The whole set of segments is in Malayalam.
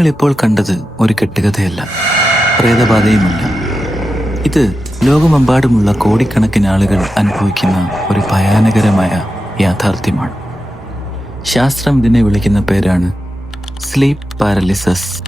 നിങ്ങൾ ഇപ്പോൾ കണ്ടത് ഒരു കെട്ടുകഥയല്ല. പ്രേതബാധയുമില്ല. ഇത് ലോകമെമ്പാടുമുള്ള കോടിക്കണക്കിന് ആളുകൾ അനുഭവിക്കുന്ന ഒരു ഭയാനകരമായ യാഥാർത്ഥ്യമാണ്. ശാസ്ത്രം ഇതിനെ വിളിക്കുന്ന പേരാണ് സ്ലീപ്പ് പാരലിസസ്.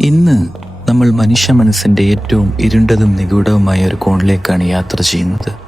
ഇന്ന് നമ്മൾ മനുഷ്യ മനസ്സിന്റെ ഏറ്റവും ഇരുണ്ടതും നിഗൂഢവുമായ ഒരു കോണിലേക്കാണ് യാത്ര ചെയ്യുന്നത്.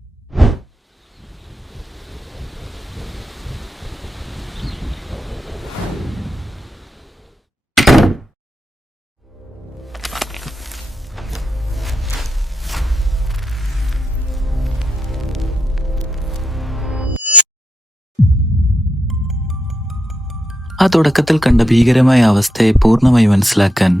ആ തുടക്കത്തിൽ കണ്ട ഭീകരമായ അവസ്ഥയെ പൂർണമായി മനസ്സിലാക്കാൻ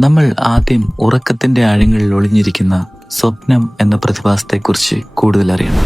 നമ്മൾ ആദ്യം ഉറക്കത്തിന്റെ ആഴങ്ങളിൽ ഒളിഞ്ഞിരിക്കുന്ന സ്വപ്നം എന്ന പ്രതിഭാസത്തെക്കുറിച്ച് കൂടുതൽ അറിയണം.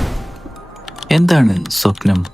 എന്താണ് സ്വപ്നം?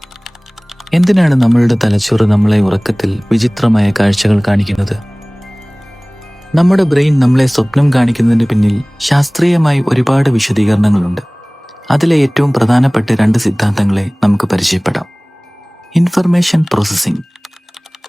എന്തിനാണ് നമ്മളുടെ തലച്ചോറ് നമ്മളെ ഉറക്കത്തിൽ വിചിത്രമായ കാഴ്ചകൾ കാണിക്കുന്നത്? നമ്മുടെ ബ്രെയിൻ നമ്മളെ സ്വപ്നം കാണിക്കുന്നതിന് പിന്നിൽ ശാസ്ത്രീയമായി ഒരുപാട് വിശദീകരണങ്ങളുണ്ട്. അതിലെ ഏറ്റവും പ്രധാനപ്പെട്ട രണ്ട് സിദ്ധാന്തങ്ങളെ നമുക്ക് പരിചയപ്പെടാം. Information processing.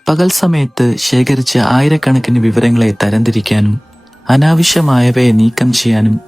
പകൽ സമയത്ത് ശേഖരിച്ച ആയിരക്കണക്കിന് വിവരങ്ങളെ തരംതിരിക്കാനും അനാവശ്യമായവയെ നീക്കം ചെയ്യാനും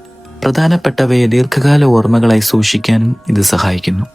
പ്രധാനപ്പെട്ടവയെ ദീർഘകാല ഓർമ്മകളായി സൂക്ഷിക്കാനും ഇത് സഹായിക്കുന്നു.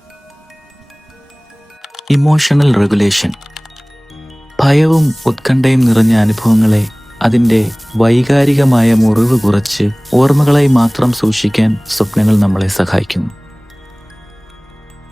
Emotional regulation. ഭയവും ഉത്കണ്ഠയും നിറഞ്ഞ അനുഭവങ്ങളെ അതിന്റെ വൈകാരികമായ മുറിവ് കുറച്ച് ഓർമ്മകളായി മാത്രം സൂക്ഷിക്കാൻ സ്വപ്നങ്ങൾ നമ്മളെ സഹായിക്കുന്നു.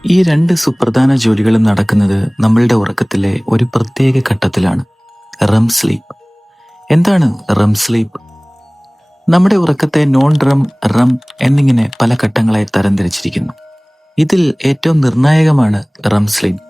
ഈ രണ്ട് സുപ്രധാന ജോലികളും നടക്കുന്നത് നമ്മളുടെ ഉറക്കത്തിലെ ഒരു പ്രത്യേക ഘട്ടത്തിലാണ്. റം സ്ലീപ്പ് എന്താണ് റം സ്ലീപ്പ് നമ്മുടെ ഉറക്കത്തെ നോൺ റം റം എന്നിങ്ങനെ പല ഘട്ടങ്ങളായി തരംതിരിച്ചിരിക്കുന്നു. ഇതിൽ ഏറ്റവും നിർണായകമാണ് റം സ്ലീപ്പ്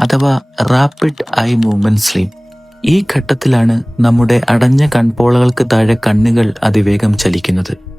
അഥവാ റാപ്പിഡ് ഐ മൂവ്മെന്റ് സ്ലീപ്പ് ഈ ഘട്ടത്തിലാണ് നമ്മുടെ അടഞ്ഞ കൺപോളകൾക്ക് താഴെ കണ്ണുകൾ അതിവേഗം ചലിക്കുന്നത്.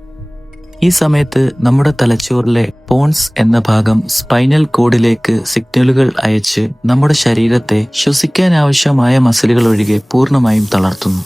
ഈ സമയത്ത് നമ്മുടെ തലച്ചോറിലെ പോൺസ് എന്ന ഭാഗം സ്പൈനൽ കോഡിലേക്ക് സിഗ്നലുകൾ അയച്ച് നമ്മുടെ ശരീരത്തെ ശ്വസിക്കാൻ ആവശ്യമായ മസിലുകൾ ഒഴികെ പൂർണമായും തളർത്തുന്നു.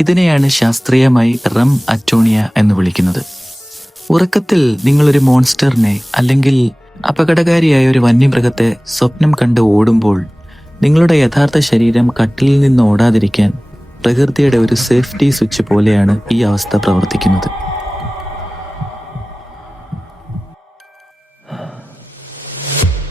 ഇതിനെയാണ് ശാസ്ത്രീയമായി റം അറ്റോണിയ എന്ന് വിളിക്കുന്നത്. ഉറക്കത്തിൽ നിങ്ങളൊരു മോൺസ്റ്ററിനെ അല്ലെങ്കിൽ അപകടകാരിയായ ഒരു വന്യമൃഗത്തെ സ്വപ്നം കണ്ട് ഓടുമ്പോൾ നിങ്ങളുടെ യഥാർത്ഥ ശരീരം കട്ടിലിൽ നിന്ന് ഓടാതിരിക്കാൻ പ്രകൃതിയുടെ ഒരു സേഫ്റ്റി സ്വിച്ച് പോലെയാണ് ഈ അവസ്ഥ പ്രവർത്തിക്കുന്നത്.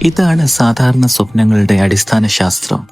ഇതാണ് സാധാരണ സ്വപ്നങ്ങളുടെ അടിസ്ഥാന ശാസ്ത്രം.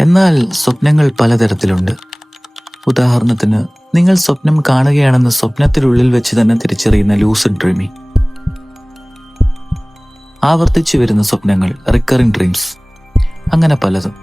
എന്നാൽ സ്വപ്നങ്ങൾ പലതരത്തിലുണ്ട്. ഉദാഹരണത്തിന് നിങ്ങൾ സ്വപ്നം കാണുകയാണെന്ന് സ്വപ്നത്തിനുള്ളിൽ വെച്ച് തന്നെ തിരിച്ചറിയുന്ന ലൂസിഡ് ഡ്രീമിംഗ് ആവർത്തിച്ചു വരുന്ന സ്വപ്നങ്ങൾ റിക്കറിംഗ് ഡ്രീംസ് അങ്ങനെ പലതും.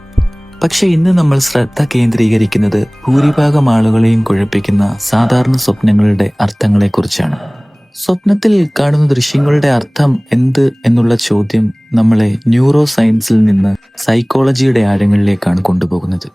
പക്ഷെ ഇന്ന് നമ്മൾ ശ്രദ്ധ കേന്ദ്രീകരിക്കുന്നത് ഭൂരിഭാഗം ആളുകളെയും കുഴപ്പിക്കുന്ന സാധാരണ സ്വപ്നങ്ങളുടെ അർത്ഥങ്ങളെക്കുറിച്ചാണ്. സ്വപ്നത്തിൽ കാണുന്ന ദൃശ്യങ്ങളുടെ അർത്ഥം എന്ത് എന്നുള്ള ചോദ്യം നമ്മളെ ന്യൂറോ സയൻസിൽ നിന്ന് സൈക്കോളജിയുടെ ആഴങ്ങളിലേക്കാണ് കൊണ്ടുപോകുന്നത്.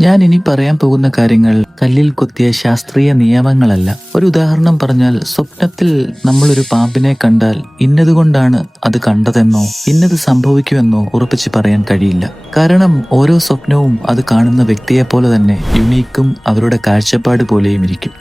ഞാൻ ഇനി പറയാൻ പോകുന്ന കാര്യങ്ങൾ കല്ലിൽ കൊത്തിയ ശാസ്ത്രീയ നിയമങ്ങളല്ല. ഒരു ഉദാഹരണം പറഞ്ഞാൽ സ്വപ്നത്തിൽ നമ്മളൊരു പാമ്പിനെ കണ്ടാൽ ഇന്നതുകൊണ്ടാണ് അത് കണ്ടതെന്നോ ഇന്നത് സംഭവിക്കുമെന്നോ ഉറപ്പിച്ച് പറയാൻ കഴിയില്ല. കാരണം ഓരോ സ്വപ്നവും അത് കാണുന്ന വ്യക്തിയെ പോലെ തന്നെ യുണീക്കും അവരുടെ കാഴ്ചപ്പാട് പോലെയും ഇരിക്കും.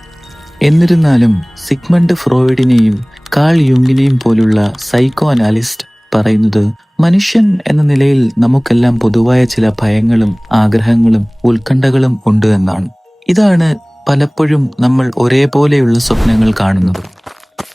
എന്നിരുന്നാലും സിഗ്മണ്ട് ഫ്രോയിഡിനെയും കാൾ യുങ്ങിനെയും പോലുള്ള സൈക്കോ അനാലിസ്റ്റ് പറയുന്നത് മനുഷ്യൻ എന്ന നിലയിൽ നമുക്കെല്ലാം പൊതുവായ ചില ഭയങ്ങളും ആഗ്രഹങ്ങളും ഉത്കണ്ഠകളും ഉണ്ട് എന്നാണ്. ഇതാണ് പലപ്പോഴും നമ്മൾ ഒരേപോലെയുള്ള സ്വപ്നങ്ങൾ കാണുന്നത്.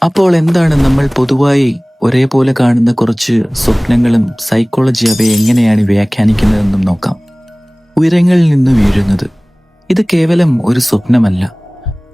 അപ്പോൾ എന്താണ് നമ്മൾ പൊതുവായി ഒരേപോലെ കാണുന്ന കുറച്ച് സ്വപ്നങ്ങളും സൈക്കോളജി അവയെ എങ്ങനെയാണ് വ്യാഖ്യാനിക്കുന്നതെന്നും നോക്കാം. ഉയരങ്ങളിൽ നിന്ന് വീഴുന്നത്. ഇത് കേവലം ഒരു സ്വപ്നമല്ല.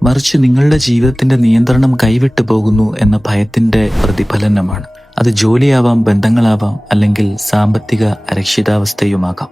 മറിച്ച് നിങ്ങളുടെ ജീവിതത്തിന്റെ നിയന്ത്രണം കൈവിട്ടു പോകുന്നു എന്ന ഭയത്തിന്റെ പ്രതിഫലനമാണ്. അത് ജോലിയാവാം ബന്ധങ്ങളാവാം അല്ലെങ്കിൽ സാമ്പത്തിക അരക്ഷിതാവസ്ഥയുമാകാം.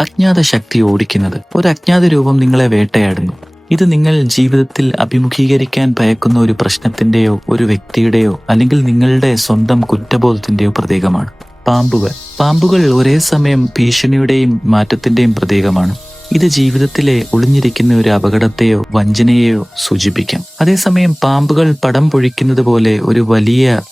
അജ്ഞാത ശക്തി ഓടിക്കുന്നത്. ഒരു അജ്ഞാത രൂപം നിങ്ങളെ വേട്ടയാടുന്നു. ഇത് നിങ്ങൾ ജീവിതത്തിൽ അഭിമുഖീകരിക്കാൻ ഭയക്കുന്ന ഒരു പ്രശ്നത്തിന്റെയോ ഒരു വ്യക്തിയുടെയോ അല്ലെങ്കിൽ നിങ്ങളുടെ സ്വന്തം കുറ്റബോധത്തിന്റെയോ പ്രതീകമാണ്. പാമ്പുകൾ. പാമ്പുകൾ ഒരേ സമയം ഭീഷണിയുടെയും മാറ്റത്തിന്റെയും പ്രതീകമാണ്. ഇത് ജീവിതത്തിലെ ഒളിഞ്ഞിരിക്കുന്ന ഒരു അപകടത്തെയോ വഞ്ചനയെയോ സൂചിപ്പിക്കാം. അതേസമയം പാമ്പുകൾ പടം പൊഴിക്കുന്നത് പോലെ ഒരു വലിയ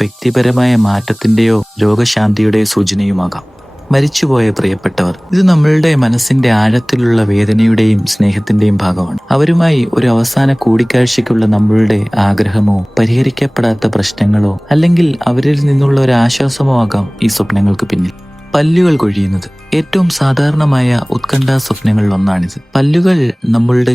വ്യക്തിപരമായ മാറ്റത്തിന്റെയോ രോഗശാന്തിയുടെയോ സൂചനയുമാകാം. മരിച്ചുപോയ പ്രിയപ്പെട്ടവർ ഇത് നമ്മളുടെ മനസ്സിന്റെ ആഴത്തിലുള്ള വേദനയുടെയും സ്നേഹത്തിന്റെയും ഭാഗമാണ്. അവരുമായി ഒരു അവസാന കൂടിക്കാഴ്ചയ്ക്കുള്ള നമ്മളുടെ ആഗ്രഹമോ പരിഹരിക്കപ്പെടാത്ത പ്രശ്നങ്ങളോ അല്ലെങ്കിൽ അവരിൽ നിന്നുള്ള ഒരു ആശ്വാസമോ ആകാം ഈ സ്വപ്നങ്ങൾക്ക് പിന്നിൽ. പല്ലുകൾ കൊഴിയുന്നത്. ഏറ്റവും സാധാരണമായ ഉത്കണ്ഠ സ്വപ്നങ്ങളിൽ ഒന്നാണിത്. പല്ലുകൾ നമ്മളുടെ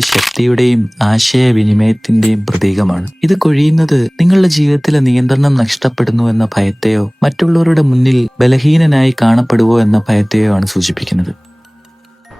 ശക്തിയുടെയും ആശയവിനിമയത്തിന്റെയും പ്രതീകമാണ്. ഇത് കൊഴിയുന്നത് നിങ്ങളുടെ ജീവിതത്തിലെ നിയന്ത്രണം നഷ്ടപ്പെടുന്നു എന്ന ഭയത്തെയോ മറ്റുള്ളവരുടെ മുന്നിൽ ബലഹീനനായി കാണപ്പെടുവോ എന്ന ഭയത്തെയോ ആണ് സൂചിപ്പിക്കുന്നത്.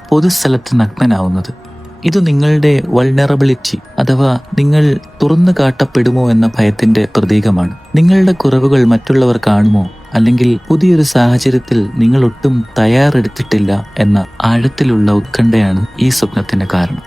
പൊതുസ്ഥലത്ത് നഗ്നനാവുന്നത്. ഇത് നിങ്ങളുടെ വൾണറബിലിറ്റി അഥവാ നിങ്ങൾ തുറന്നു കാട്ടപ്പെടുമോ എന്ന ഭയത്തിന്റെ പ്രതീകമാണ്. നിങ്ങളുടെ കുറവുകൾ മറ്റുള്ളവർ കാണുമോ? അല്ലെങ്കിൽ പുതിയൊരു സാഹചര്യത്തിൽ നിങ്ങൾ ഒട്ടും തയ്യാറെടുത്തിട്ടില്ല എന്ന ആഴത്തിലുള്ള ഉത്കണ്ഠയാണ് ഈ സ്വപ്നത്തിന്റെ കാരണം.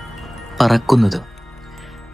പറക്കുന്നത്.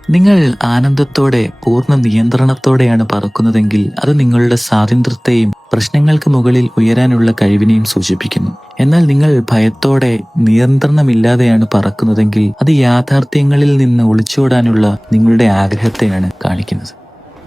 നിങ്ങൾ ആനന്ദത്തോടെ പൂർണ നിയന്ത്രണത്തോടെയാണ് പറക്കുന്നതെങ്കിൽ അത് നിങ്ങളുടെ സ്വാതന്ത്ര്യത്തെയും പ്രശ്നങ്ങൾക്ക് മുകളിൽ ഉയരാനുള്ള കഴിവിനെയും സൂചിപ്പിക്കുന്നു. എന്നാൽ നിങ്ങൾ ഭയത്തോടെ നിയന്ത്രണമില്ലാതെയാണ് പറക്കുന്നതെങ്കിൽ അത് യാഥാർത്ഥ്യങ്ങളിൽ നിന്ന് ഒളിച്ചോടാനുള്ള നിങ്ങളുടെ ആഗ്രഹത്തെയാണ് കാണിക്കുന്നത്.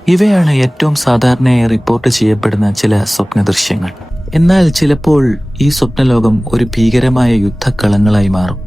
ഇവയാണ് ഏറ്റവും സാധാരണയായി റിപ്പോർട്ട് ചെയ്യപ്പെടുന്ന ചില സ്വപ്ന ദൃശ്യങ്ങൾ എന്നാൽ ചിലപ്പോൾ ഈ സ്വപ്നലോകം ഒരു ഭീകരമായ യുദ്ധക്കളങ്ങളായി മാറും.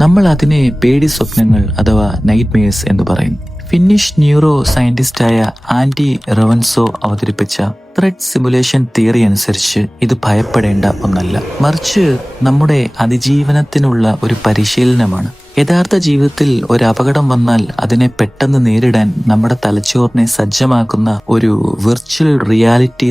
നമ്മൾ അതിനെ പേടി സ്വപ്നങ്ങൾ അഥവാ നൈറ്റ് മേഴ്സ് എന്ന് പറയും. ഫിന്നിഷ് ന്യൂറോ സയന്റിസ്റ്റായ ആന്റി റവൻസോ അവതരിപ്പിച്ച ത്രെഡ് സിമുലേഷൻ തിയറി അനുസരിച്ച് ഇത് ഭയപ്പെടേണ്ട ഒന്നല്ല. മറിച്ച് നമ്മുടെ അതിജീവനത്തിനുള്ള ഒരു പരിശീലനമാണ്. യഥാർത്ഥ ജീവിതത്തിൽ ഒരു അപകടം വന്നാൽ അതിനെ പെട്ടെന്ന് നേരിടാൻ നമ്മുടെ തലച്ചോറിനെ സജ്ജമാക്കുന്ന ഒരു വിർച്വൽ റിയാലിറ്റി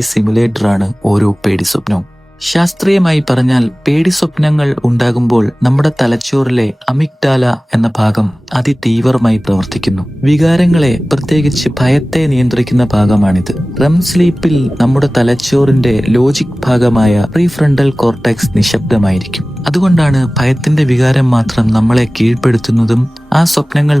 സിമുലേറ്ററാണ് ഓരോ പേടി സ്വപ്നവും. ശാസ്ത്രീയമായി പറഞ്ഞാൽ പേടി സ്വപ്നങ്ങൾ ഉണ്ടാകുമ്പോൾ നമ്മുടെ തലച്ചോറിലെ അമിക്ഡാല എന്ന ഭാഗം അതിതീവ്രമായി പ്രവർത്തിക്കുന്നു. വികാരങ്ങളെ പ്രത്യേകിച്ച് ഭയത്തെ നിയന്ത്രിക്കുന്ന ഭാഗമാണിത്. റം സ്ലീപ്പിൽ നമ്മുടെ തലച്ചോറിന്റെ ലോജിക് ഭാഗമായ പ്രീഫ്രണ്ടൽ കോർട്ടെക്സ് നിശബ്ദമായിരിക്കും. അതുകൊണ്ടാണ് ഭയത്തിന്റെ വികാരം മാത്രം നമ്മളെ കീഴ്പ്പെടുത്തുന്നതും ആ സ്വപ്നങ്ങൾ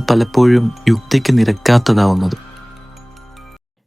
പലപ്പോഴും യുക്തിക്ക് നിരക്കാത്തതാവുന്നതും.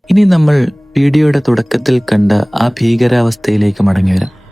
ഇനി നമ്മൾ വീഡിയോയുടെ തുടക്കത്തിൽ കണ്ട ആ ഭീകരാവസ്ഥയിലേക്ക് മടങ്ങിവരാം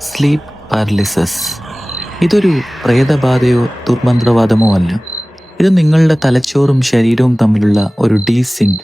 സ്ലീപ്പ് പാരലിസസ് ഇതൊരു പ്രേതബാധയോ ദുർമന്ത്രവാദമോ അല്ല. ഇത് നിങ്ങളുടെ തലച്ചോറും ശരീരവും തമ്മിലുള്ള ഒരു ഡീസിങ്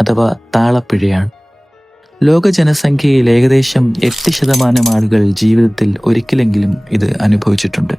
അഥവാ താളപ്പിഴയാണ്. ലോക ജനസംഖ്യയിൽ ഏകദേശം എട്ട് ശതമാനം ആളുകൾ ജീവിതത്തിൽ ഒരിക്കലെങ്കിലും ഇത് അനുഭവിച്ചിട്ടുണ്ട്.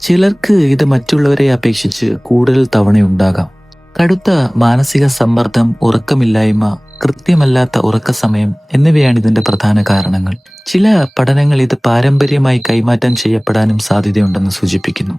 ചിലർക്ക് ഇത് മറ്റുള്ളവരെ അപേക്ഷിച്ച് കൂടുതൽ തവണയുണ്ടാകാം. കടുത്ത മാനസിക സമ്മർദ്ദം ഉറക്കമില്ലായ്മ കൃത്യമല്ലാത്ത ഉറക്കസമയം എന്നിവയാണ് ഇതിന്റെ പ്രധാന കാരണങ്ങൾ. ചില പഠനങ്ങൾ ഇത് പാരമ്പര്യമായി കൈമാറ്റം ചെയ്യപ്പെടാനും സാധ്യതയുണ്ടെന്ന് സൂചിപ്പിക്കുന്നു.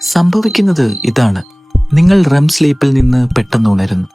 സംഭവിക്കുന്നത് ഇതാണ്. നിങ്ങൾ റെം സ്ലീപ്പിൽ നിന്ന് പെട്ടെന്ന് ഉണരുന്നു.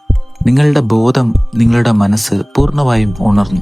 നിങ്ങളുടെ ബോധം നിങ്ങളുടെ മനസ്സ് പൂർണമായും ഉണർന്നു.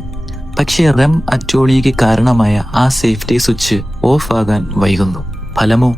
പക്ഷേ റെം അറ്റോളിക്ക് കാരണമായ ആ സേഫ്റ്റി സ്വിച്ച് ഓഫ് ആകാൻ വൈകുന്നു. ഫലമോ?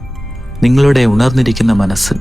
നിങ്ങളുടെ ഉണർന്നിരിക്കുന്ന മനസ്സ്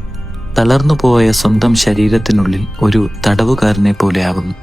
തളർന്നുപോയ സ്വന്തം ശരീരത്തിനുള്ളിൽ ഒരു തടവുകാരനെ പോലെയാകുന്നു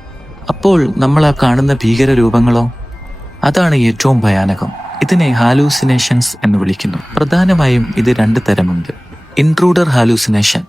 അപ്പോൾ നമ്മൾ ആ കാണുന്ന ഭീകര രൂപങ്ങളോ അതാണ് ഏറ്റവും ഭയാനകം. ഇതിനെ ഹാലൂസിനേഷൻസ് എന്ന് വിളിക്കുന്നു. പ്രധാനമായും ഇത് രണ്ട് തരമുണ്ട്. ഇൻട്രൂഡർ ഹാലൂസിനേഷൻ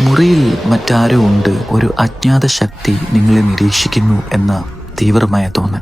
മുറിയിൽ മറ്റാരോ ഉണ്ട്. ഒരു അജ്ഞാത ശക്തി നിങ്ങളെ നിരീക്ഷിക്കുന്നു എന്ന തീവ്രമായ തോന്നൽ.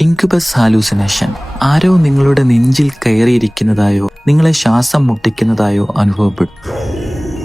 ഇൻക്യുബസ് ഹാലൂസിനേഷൻ ആരോ നിങ്ങളുടെ നെഞ്ചിൽ കയറിയിരിക്കുന്നതായോ നിങ്ങളെ ശ്വാസം മുട്ടിക്കുന്നതായോ അനുഭവപ്പെടും.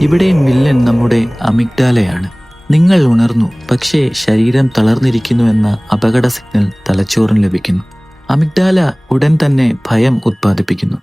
ഇവിടെയും വില്ലൻ നമ്മുടെ അമിഗ്ഡാലയാണ്. നിങ്ങൾ ഉണർന്നു പക്ഷേ ശരീരം തളർന്നിരിക്കുന്നു എന്ന അപകട സിഗ്നൽ തലച്ചോറിന് ലഭിക്കുന്നു. അമിഗ്ഡാല ഉടൻ തന്നെ ഭയം ഉത്പാദിപ്പിക്കുന്നു.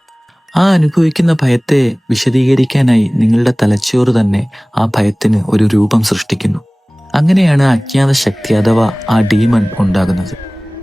ആ അനുഭവിക്കുന്ന ഭയത്തെ വിശദീകരിക്കാനായി നിങ്ങളുടെ തലച്ചോറ് തന്നെ ആ ഭയത്തിന് ഒരു രൂപം സൃഷ്ടിക്കുന്നു. അങ്ങനെയാണ് അജ്ഞാത ശക്തി അഥവാ ആ ഡീമൺ ഉണ്ടാകുന്നത്.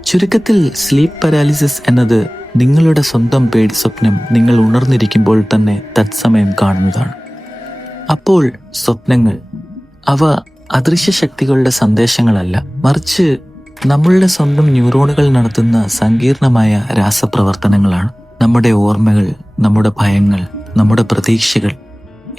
ചുരുക്കത്തിൽ സ്ലീപ്പ് പാരാലിസിസ് എന്നത് നിങ്ങളുടെ സ്വന്തം പേടി സ്വപ്നം നിങ്ങൾ ഉണർന്നിരിക്കുമ്പോൾ തന്നെ തത്സമയം കാണുന്നതാണ്. അപ്പോൾ സ്വപ്നങ്ങൾ അവ അദൃശ്യ ശക്തികളുടെ സന്ദേശങ്ങളല്ല മറിച്ച് നമ്മളുടെ സ്വന്തം ന്യൂറോണുകൾ നടത്തുന്ന സങ്കീർണമായ രാസപ്രവർത്തനങ്ങളാണ്. നമ്മുടെ ഓർമ്മകൾ നമ്മുടെ ഭയങ്ങൾ നമ്മുടെ പ്രതീക്ഷകൾ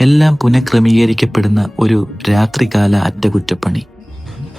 എല്ലാം പുനഃക്രമീകരിക്കപ്പെടുന്ന ഒരു രാത്രികാല അറ്റകുറ്റപ്പണി.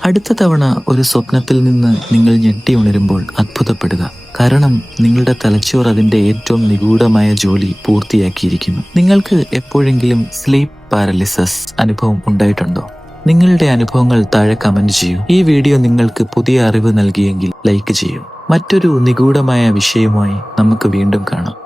അടുത്ത തവണ ഒരു സ്വപ്നത്തിൽ നിന്ന് നിങ്ങൾ ഞെട്ടി ഉണരുമ്പോൾ അത്ഭുതപ്പെടുക. കാരണം നിങ്ങളുടെ തലച്ചോർ അതിന്റെ ഏറ്റവും നിഗൂഢമായ ജോലി പൂർത്തിയാക്കിയിരിക്കുന്നു. നിങ്ങൾക്ക് എപ്പോഴെങ്കിലും സ്ലീപ്പ് പാരലിസസ് അനുഭവം ഉണ്ടായിട്ടുണ്ടോ? നിങ്ങളുടെ അനുഭവങ്ങൾ താഴെ കമന്റ് ചെയ്യൂ. ഈ വീഡിയോ നിങ്ങൾക്ക് പുതിയ അറിവ് നൽകിയെങ്കിൽ ലൈക്ക് ചെയ്യൂ. മറ്റൊരു നിഗൂഢമായ വിഷയവുമായി നമുക്ക് വീണ്ടും കാണാം.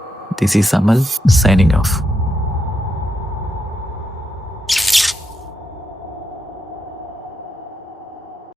This is Amal signing off